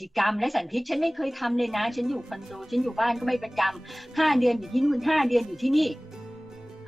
จิกรรมและสันพิษฉันไม่เคยทำเลยนะ ฉันอยู่คอนโดฉันอยู่บ้านก็ไม่ประจำห้าเดือนอยู่ที่นู่นห้าเดือนอยู่ที่นี่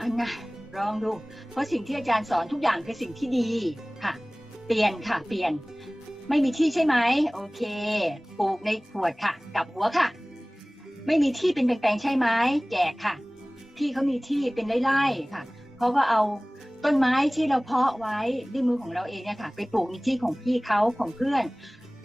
อันนะลองดู เพราะสิ่งที่อาจารย์สอนทุกอย่างคือสิ่งที่ดีค่ะ เปลี่ยนค่ะ เปลี่ยน ไม่มีที่ใช่ไหมโอเค ปลูกในขวดค่ะ กับหัวค่ะ ไม่มีที่เป็นแปลงๆใช่ไหมแจกค่ะ พี่เขามีที่เป็นไร่ๆค่ะเขาก็เอาต้นไม้ที่เราเพาะไว้ด้วยมือของเราเองเนี่ยค่ะ ไปปลูกในที่ของพี่เขาของเพื่อน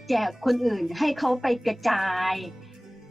แจกคนอื่นให้เขาไปกระจาย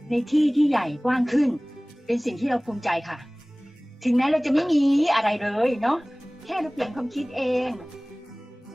ในที่ที่ใหญ่กว้างขึ้น เป็นสิ่งที่เราภูมิใจค่ะ ถึงแม้เราจะไม่มีอะไรเลยเนาะแค่เราเปลี่ยนความคิดเอง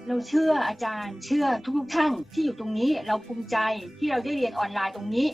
เราเชื่ออาจารย์ เชื่อทุกๆท่านที่อยู่ตรงนี้ เราภูมิใจที่เราได้เรียนออนไลน์ตรงนี้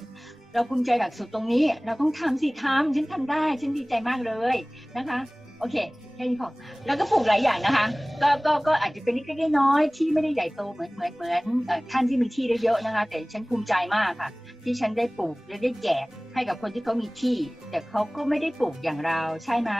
เราภูมิใจหลักสูตรตรงนี้ เราต้องทำสิทำฉันทำได้ฉันดีใจมากเลยนะคะ โอเคแค่นี้พอแล้วก็ปลูกหลายอย่างนะคะ ก็ก็ก็อาจจะเป็นเล็กๆน้อยๆที่ไม่ได้ใหญ่โตเหมือนเหมือนเหมือนท่านที่มีที่ได้เยอะนะคะ แต่ฉันภูมิใจมากค่ะ ที่ฉันได้ปลูกและได้แจกให้กับคนที่เขามีที่ แต่เขาก็ไม่ได้ปลูกอย่างเราใช่ไหม